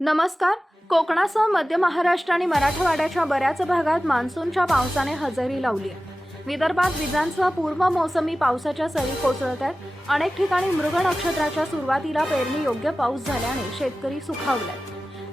नमस्कार. कोकणासह मध्य महाराष्ट्र आणि मराठवाड्याच्या बऱ्याच भागात मान्सूनच्या पावसाने हजेरी लावली आहे. विदर्भात विजांसह पूर्व मोसमी पावसाच्या सरी कोसळत आहेत. अनेक ठिकाणी मृग नक्षत्राच्या सुरुवातीला पेरणी योग्य पाऊस झाल्याने शेतकरी सुखावलाय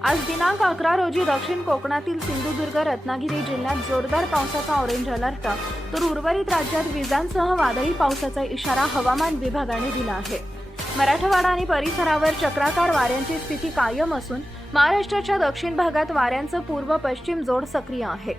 आज दिनांक अकरा रोजी दक्षिण कोकणातील सिंधुदुर्ग रत्नागिरी जिल्ह्यात जोरदार पावसाचा ऑरेंज अलर्ट तर उर्वरित राज्यात विजांसह वादळी पावसाचा इशारा हवामान विभागाने दिला आहे. मराठवाडा आणि परिसरावर चक्राकार वाऱ्यांची स्थिती कायम असून महाराष्ट्राच्या दक्षिण भागात वाऱ्यांचं पूर्व पश्चिम जोड सक्रिय आहे.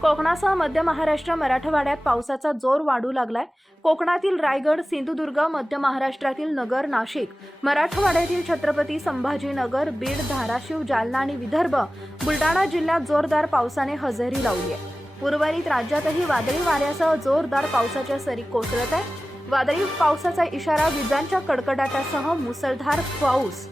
कोकणासह मध्य महाराष्ट्र मराठवाड्यात पावसाचा जोर वाढू लागलाय. कोकणातील रायगड सिंधुदुर्ग मध्य महाराष्ट्रातील नगर नाशिक मराठवाड्यातील छत्रपती संभाजीनगर बीड धाराशिव जालना आणि विदर्भ बुलडाणा जिल्ह्यात जोरदार पावसाने हजेरी लावली आहे. उर्वरित राज्यातही वादळी वाऱ्यासह जोरदार पावसाच्या सरी कोसळत आहे वादळी पावसाचा इशारा विजांच्या कडकडाटासह मुसळधार पाऊस.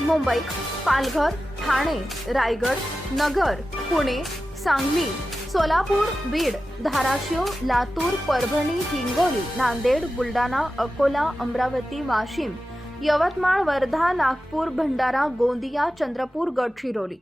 मुंबई पालघर ठाणे रायगड नगर पुणे सांगली सोलापूर बीड धाराशिव लातूर परभणी हिंगोली नांदेड बुलढाणा अकोला अमरावती वाशिम यवतमाळ वर्धा नागपूर भंडारा गोंदिया चंद्रपूर गडचिरोली.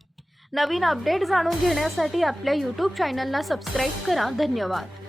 नवीन अपडेट जाणून घेण्यासाठी आपल्या यूट्यूब चॅनलला सबस्क्राईब करा. धन्यवाद.